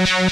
Ciao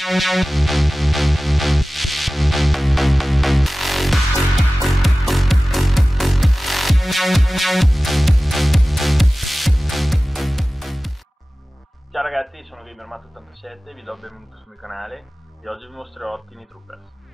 ragazzi, sono GamerMat87 vi do il benvenuto sul mio canale e oggi vi mostrerò Tiny Troopers.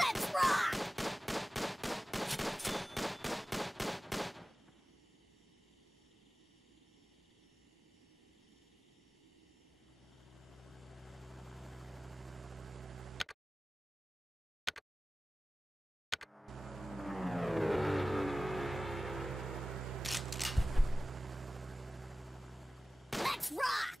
Let's rock!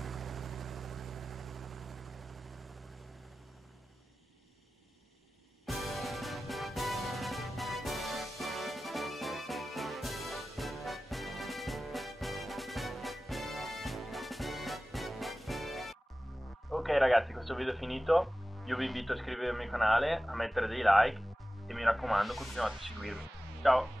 Ok ragazzi, questo video è finito. Io vi invito a iscrivervi al mio canale, a mettere dei like e mi raccomando continuate a seguirmi. Ciao!